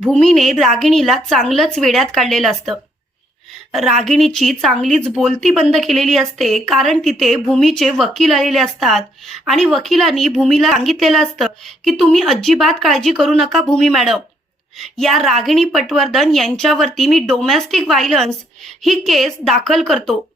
भूमीने रागिणीला चांगलंच वेड्यात काढलेलं असतं. रागिणीची चांगलीच बोलती बंद केलेली असते कारण तिथे भूमीचे वकील आलेले असतात. आणि वकिलांनी भूमीला सांगितलेलं असतं की तुम्ही अजिबात काळजी करू नका भूमी मॅडम. या रागिणी पटवर्धन यांच्यावरती मी डोमेस्टिक व्हायलन्स ही केस दाखल करतो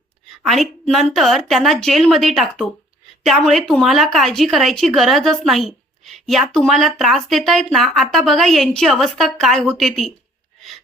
आणि नंतर त्यांना जेलमध्ये टाकतो. त्यामुळे तुम्हाला काळजी करायची गरजच नाही. या तुम्हाला त्रास देतायत ना आता बघा यांची अवस्था काय होते ती.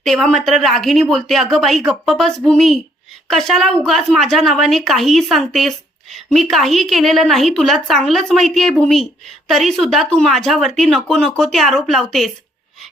तेव्हा मात्र रागिणी बोलते अगं बाई गप्प बस भूमी. कशाला उगाच माझ्या नावाने काहीही सांगतेस? मी काहीही केलेलं नाही तुला चांगलंच माहिती आहे भूमी. तरी सुद्धा तू माझ्यावरती नको नको ते आरोप लावतेस.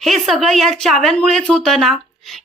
हे सगळं या चाव्यांमुळेच होतं ना?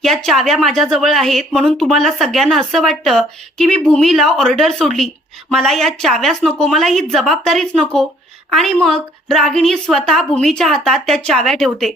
या चाव्या माझ्याजवळ आहेत म्हणून तुम्हाला सगळ्यांना असं वाटतं की मी भूमीला ऑर्डर सोडली. मला या चाव्याच नको मला ही जबाबदारीच नको. आणि मग रागिणी स्वतः भूमीच्या हातात त्या चाव्या ठेवते.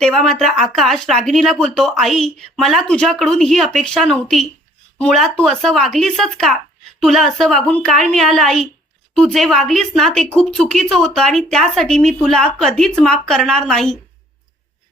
तेव्हा मात्र आकाश रागिणीला बोलतो आई मला तुझ्याकडून ही अपेक्षा नव्हती. मुळात तू असं वागलीसच का? तुला असं वागून काय मिळालं आई? तू जे वागलीस ना ते खूप चुकीचं होतं आणि त्यासाठी मी तुला कधीच माफ करणार नाही.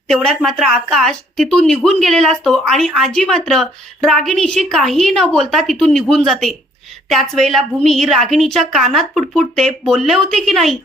तेवढ्यात मात्र आकाश तिथून निघून गेलेला असतो आणि आजी मात्र रागिणीशी काहीही न बोलता तिथून निघून जाते. त्याच वेळेला भूमी रागिणीच्या कानात पुटपुटते बोलले होते की नाही?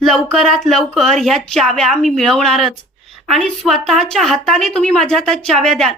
लवकरात लवकर ह्या चाव्या मी मिळवणारच. आणि स्वतःच्या हाताने तुम्ही माझ्या हातात चाव्या द्याल.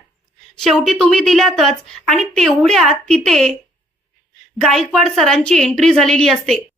शेवटी तुम्ही दिल्यातच आणि तेवढ्यात तिथे गायकवाड सरांची एंट्री झालेली असते.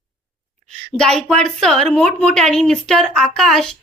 गायकवाड सर मोठमोठ्याने mister Akash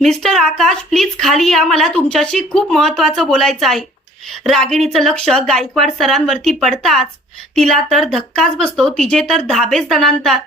mister Akash please खाली या मला तुमच्याशी खूप महत्वाचं बोलायचं आहे. रागिणीचं लक्ष गायकवाड सरांवरती पडताच. तिला तर धक्काच बसतो तिचे तर धाबेच दणांतात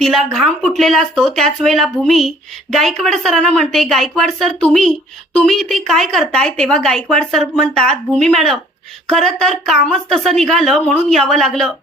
तिला घाम फुटलेला असतो त्याच वेळेला भूमी गायकवाड सरांना म्हणते गायकवाड सर तुम्ही तुम्ही इथे काय करताय? तेव्हा गायकवाड सर म्हणतात भूमी मॅडम खरं तर कामच तसं निघालं म्हणून यावं लागलं.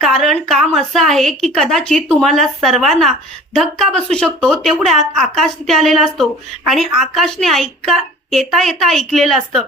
कारण काम असं आहे की कदाचित तुम्हाला सर्वांना धक्का बसू शकतो तेवढ्यात आकाश तिथे आलेला असतो आणि आकाशने ऐका येता येता ऐकलेलं असतं.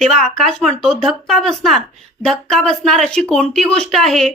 तेव्हा आकाश म्हणतो धक्का बसणार धक्का बसणार अशी कोणती गोष्ट आहे?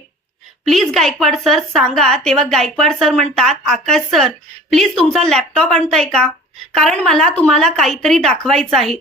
प्लीज गायकवाड सर सांगा. तेव्हा गायकवाड सर म्हणतात आकाश सर प्लीज तुमचा लॅपटॉप आणताय का? कारण मला तुम्हाला काहीतरी दाखवायचं आहे.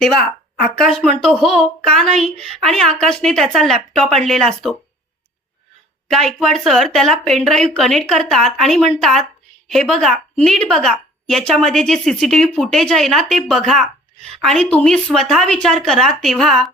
तेव्हा आकाश म्हणतो हो का नाही? आणि आकाशने त्याचा लॅपटॉप आणलेला असतो. गायकवाड सर त्याला पेनड्राईव्ह कनेक्ट करतात आणि म्हणतात हे बघा नीट बघा. याच्यामध्ये जे सीसीटीव्ही फुटेज आहे ना ते बघा. आणि तुम्ही स्वतः विचार करा तेव्हा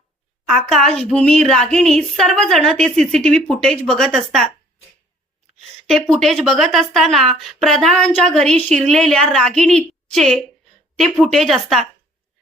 आकाश भूमी रागिणी सर्वजण ते सीसीटीव्ही फुटेज बघत असतात. ते फुटेज बघत असताना प्रधानांच्या घरी शिरलेल्या रागिणीचे ते फुटेज असतात.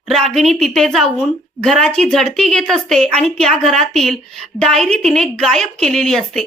रागिणी तिथे जाऊन घराची झडती घेत असते आणि त्या घरातील डायरी तिने गायब केलेली असते.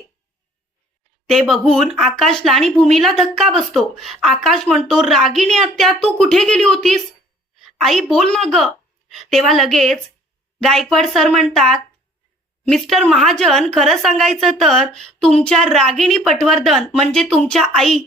ते बघून आकाशला आणि भूमीला धक्का बसतो. आकाश म्हणतो रागिणी आत्या तू कुठे गेली होतीस? आई बोल ना ग. तेव्हा लगेच गायकवाड सर म्हणतात मिस्टर महाजन खरं सांगायचं तर तुमच्या रागिणी पटवर्धन म्हणजे तुमच्या आई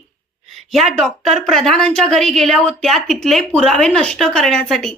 ह्या डॉक्टर प्रधानांच्या घरी गेल्या होत्या तिथले पुरावे नष्ट करण्यासाठी.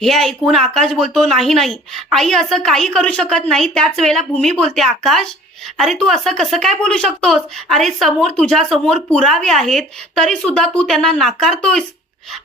हे ऐकून आकाश बोलतो नाही नाही. आई असं काही करू शकत नाही. त्याच वेळेला भूमी बोलते आकाश अरे तू असं कसं काय बोलू शकतोस? अरे समोर तुझ्या समोर पुरावे आहेत तरी सुद्धा तू त्यांना नाकारतोयस.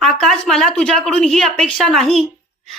आकाश मला तुझ्याकडून ही अपेक्षा नाही.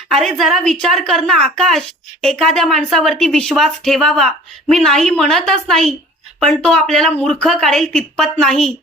अरे जरा विचार कर ना आकाश. एखाद्या माणसावरती विश्वास ठेवावा. मी नाही म्हणतच नाही पण तो आपल्याला मूर्ख काढेल तितपत नाही.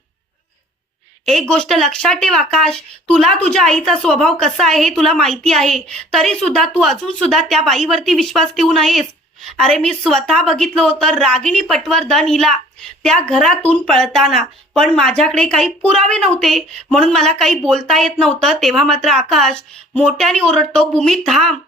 एक गोष्ट लक्षात ठेव आकाश. तुला तुझ्या आईचा स्वभाव कसा आहे हे तुला माहिती आहे. तरी सुद्धा तू अजून सुद्धा त्या बाईवरती विश्वास ठेवून आहेस अरे मी स्वतः बघितलं होतं रागिणी पटवर्धन हिला. त्या घरातून पळताना. पण माझ्याकडे काही पुरावे नव्हते. म्हणून मला काही बोलता येत नव्हतं. तेव्हा मात्र आकाश मोठ्याने ओरडतो भूमी थांब.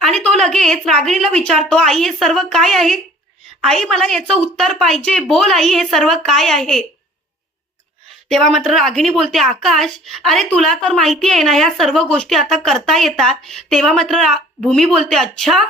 आणि तो लगेच रागिणीला विचारतो आई हे सर्व काय आहे? आई मला याचं उत्तर पाहिजे. बोल आई हे सर्व काय आहे? तेव्हा मात्र रागिणी बोलते आकाश अरे तुला तर माहिती आहे ना ह्या सर्व गोष्टी आता करता येतात. तेव्हा मात्र भूमी बोलते अच्छा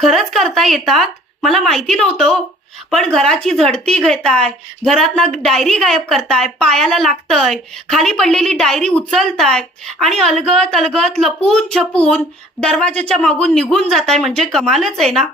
खरंच करता येतात? मला माहिती नव्हतं. पण घराची झडती घेताय घरातना डायरी गायब करताय पायाला लागतंय खाली पडलेली डायरी उचलताय आणि अलगत अलगत लपून छपून दरवाजाच्या मागून निघून जाताय म्हणजे कमालच आहे ना?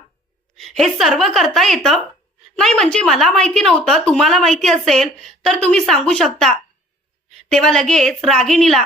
हे सर्व करता येतं? नाही म्हणजे मला माहिती नव्हतं तुम्हाला माहिती असेल तर तुम्ही सांगू शकता. तेव्हा लगेच रागिणीला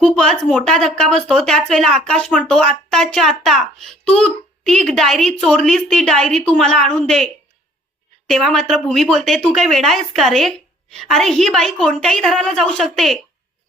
खूपच मोठा धक्का बसतो. त्याच वेळेला आकाश म्हणतो आत्ताच्या आत्ता तू ती डायरी चोरलीस ती डायरी तू मला आणून दे. तेव्हा मात्र भूमी बोलते तू काय वेडा आहेस का रे? अरे ही बाई कोणत्याही घराला जाऊ शकते.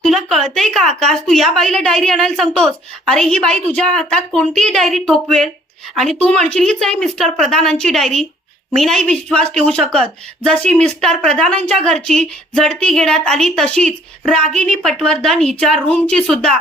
तुला कळतंय का आकाश? तू या बाईला डायरी आणायला सांगतोस. अरे ही बाई तुझ्या हातात कोणतीही डायरी ठोपवेल आणि तू म्हणशील हीच आहे मिस्टर प्रधानांची डायरी. मी नाही विश्वास ठेवू शकत. जशी मिस्टर प्रधानांच्या घरची झडती घेण्यात आली तशीच रागिनी पटवर्धन हिच्या रूमची सुद्धा.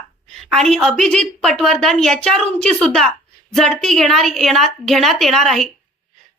आणि अभिजित पटवर्धन याच्या रूमची सुद्धा. झडती घेणार येणार घेण्यात येणार आहे.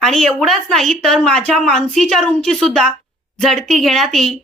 आणि एवढंच नाही तर माझ्या मानसीच्या रूमची सुद्धा झडती घेण्यात येईल.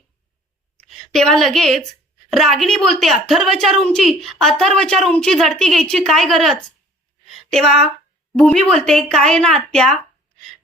तेव्हा लगेच रागिणी बोलते अथर्वच्या रूमची अथर्वच्या रूमची झडती घ्यायची काय गरज? तेव्हा भूमी बोलते काय ना आत्या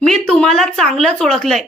मी तुम्हाला चांगलंच ओळखलंय.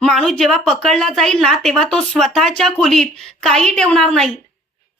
माणूस जेव्हा पकडला जाईल ना तेव्हा तो स्वतःच्या खोलीत काही ठेवणार नाही.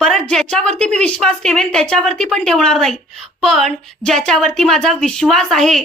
परत ज्याच्यावरती मी विश्वास ठेवेन त्याच्यावरती पण ठेवणार नाही. पण ज्याच्यावरती माझा विश्वास आहे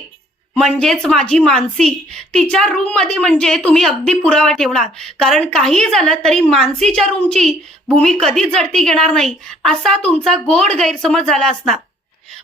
म्हणजेच माझी मानसी तिच्या रूममध्ये म्हणजे तुम्ही अगदी पुरावा ठेवणार. कारण काही झालं तरी मानसीच्या रूमची भूमी कधीच झडती घेणार नाही असा तुमचा गोड गैरसमज झाला असणार.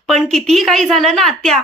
पण कितीही काही झालं ना त्या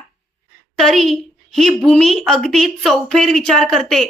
तरी ही भूमी अगदी चौफेर विचार करते.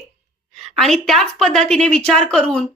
आणि त्याच पद्धतीने विचार करून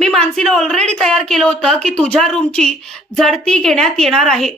मी मानसीला ऑलरेडी तयार केलं होतं की तुझ्या रूमची झडती घेण्यात येणार आहे.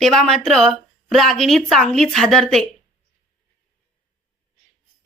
तेव्हा मात्र रागिणी चांगलीच हादरते.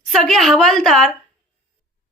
सगळे हवालदार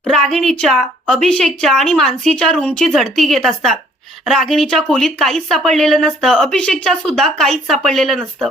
रागिणीच्या अभिषेकच्या आणि मानसीच्या रूमची झडती घेत असतात. रागिणीच्या खोलीत काहीच सापडलेलं नसतं अभिषेकच्या सुद्धा काहीच सापडलेलं नसतं.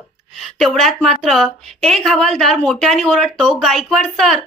तेवढ्यात मात्र एक हवालदार मोठ्याने ओरडतो गायकवाड सर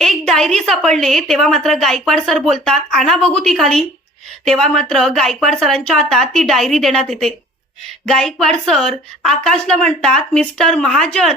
एक डायरी सापडले तेव्हा मात्र गायकवाड सर बोलतात आणा बघू ती खाली. तेव्हा मात्र गायकवाड सरांच्या हातात ती डायरी देण्यात येते. गायकवाड सर आकाशला म्हणतात मिस्टर महाजन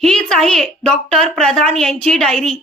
हीच आहे डॉक्टर प्रधान यांची डायरी.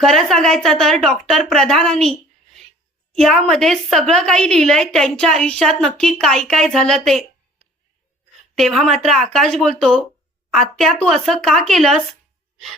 खरं सांगायचं तर डॉक्टर प्रधानांनी यामध्ये सगळं काही लिहिलंय त्यांच्या आयुष्यात नक्की काय काय झालं ते. तेव्हा मात्र आकाश बोलतो आत्या तू असं का केलंस?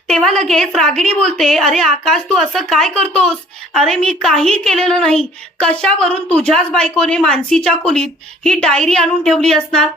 तेव्हा लगेच रागिणी बोलते अरे आकाश तू असं काय करतोस? अरे मी काही केलेलं नाही. कशावरून तुझ्याच बायकोने मानसीच्या खोलीत ही डायरी आणून ठेवली असणार?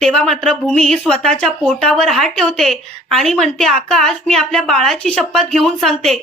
तेव्हा मात्र भूमी स्वतःच्या पोटावर हात ठेवते आणि म्हणते आकाश मी आपल्या बाळाची शपथ घेऊन सांगते.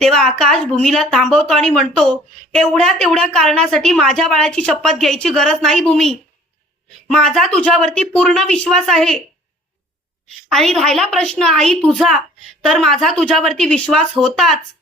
तेव्हा आकाश भूमीला थांबवतो आणि म्हणतो एवढ्या तेवढ्या कारणासाठी माझ्या बाळाची शपथ घ्यायची गरज नाही भूमी. माझा तुझ्यावरती पूर्ण विश्वास आहे. आणि राहिला प्रश्न आई तुझा. तर माझा तुझ्यावरती विश्वास होताच.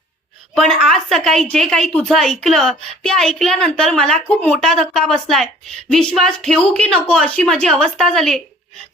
पण आज सकाळी जे काही तुझं ऐकलं ते ऐकल्यानंतर मला खूप मोठा धक्का बसलाय. विश्वास ठेवू की नको अशी माझी अवस्था झाली.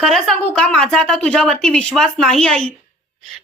खरं सांगू का माझा आता तुझ्यावरती विश्वास नाही आई.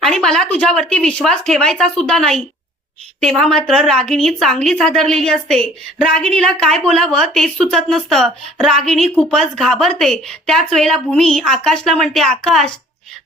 आणि मला तुझ्यावरती विश्वास ठेवायचा सुद्धा नाही. तेव्हा मात्र रागिणी चांगलीच हादरलेली असते. रागिणीला काय बोलावं तेच सुचत नसतं. रागिणी खूपच घाबरते. त्याच वेळेला भूमी आकाशला म्हणते आकाश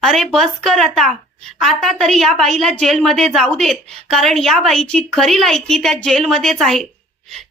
अरे बस कर आता. आता तरी या बाईला जेलमध्ये जाऊ देत कारण या बाईची खरी लायकी त्या जेलमध्येच आहे.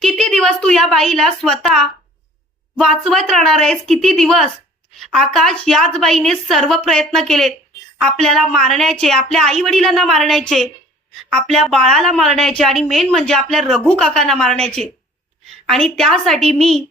किती दिवस तू या बाईला स्वतः वाचवत राहणार आहेस? किती दिवस? आकाश याच बाईने सर्व प्रयत्न केलेत. आपल्याला मारण्याचे आपल्या आई वडिलांना मारण्याचे आपल्या बाळाला मारण्याचे आणि मेन म्हणजे आपल्या रघु काकांना मारण्याचे. आणि त्यासाठी मी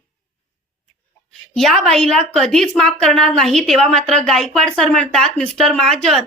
या बाईला कधीच माफ करणार नाही तेव्हा मात्र गायकवाड सर म्हणतात मिस्टर महाजन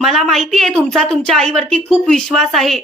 मला माहिती आहे तुमचा तुमच्या आईवरती खूप विश्वास आहे.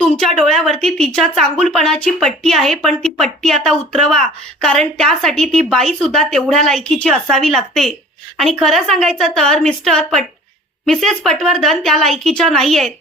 तुमच्या डोळ्यावरती तिच्या चांगुलपणाची पट्टी आहे पण ती पट्टी आता उतरवा कारण त्यासाठी ती बाई सुद्धा तेवढ्या लायकीची असावी लागते. आणि खरं सांगायचं तर मिस्टर पट मिसेस पटवर्धन त्या लायकीच्या नाही आहेत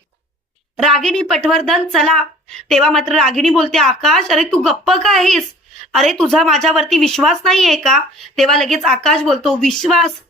रागिणी पटवर्धन चला. तेव्हा मात्र रागिणी बोलते आकाश अरे तू गप्प का आहेस? अरे तुझा माझ्यावरती विश्वास नाहीये का? तेव्हा लगेच आकाश बोलतो विश्वास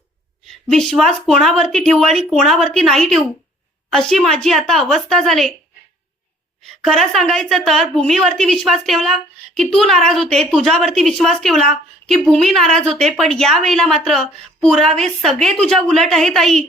विश्वास कोणावरती ठेवू आणि कोणावरती नाही ठेवू? अशी माझी आता अवस्था झाली. खरं सांगायचं तर भूमीवरती विश्वास ठेवला की तू नाराज होते तुझ्यावरती विश्वास ठेवला की भूमी नाराज होते पण या वेळेला मात्र पुरावे सगळे तुझ्या उलट आहेत आई.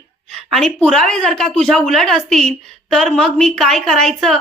आणि पुरावे जर का तुझ्या उलट असतील तर मग मी काय करायचं?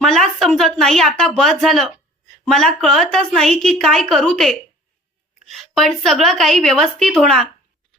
मलाच समजत नाही आता बस झालं. मला कळतच नाही की काय करू ते. पण सगळं काही व्यवस्थित होणार.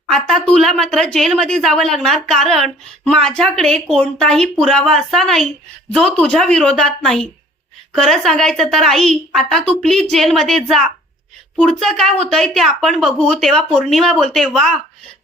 आता तुला मात्र जेलमध्ये जावं लागणार कारण माझ्याकडे कोणताही पुरावा असा नाही जो तुझ्या विरोधात नाही. खरं सांगायचं तर आई आता तू प्लीज जेलमध्ये जा. पुढचं काय होतंय ते आपण बघू. तेव्हा पौर्णिमा बोलते वा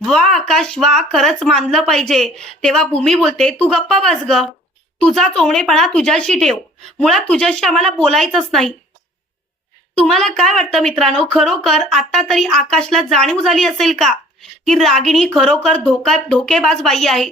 वा आकाश वा खरंच मानलं पाहिजे. तेव्हा भूमी बोलते तू गप्पा बस ग. तुझा चोमणेपणा तुझ्याशी ठेव. मुळात तुझ्याशी आम्हाला बोलायचंच नाही. तुम्हाला काय वाटतं मित्रांनो? खरोखर आता तरी आकाशला जाणीव झाली असेल का? की रागिणी खरोखर धोका धोकेबाज बाई आहे.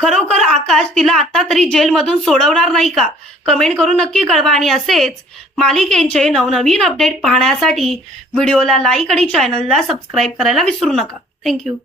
खरोखर आकाश तिला आता तरी जेलमधून सोडवणार नाही का? कमेंट करून नक्की कळवा. आणि असेच मालिकेंचे नवनवीन अपडेट पाहण्यासाठी व्हिडिओला लाईक आणि चॅनलला सबस्क्राईब करायला विसरू नका. थँक्यू.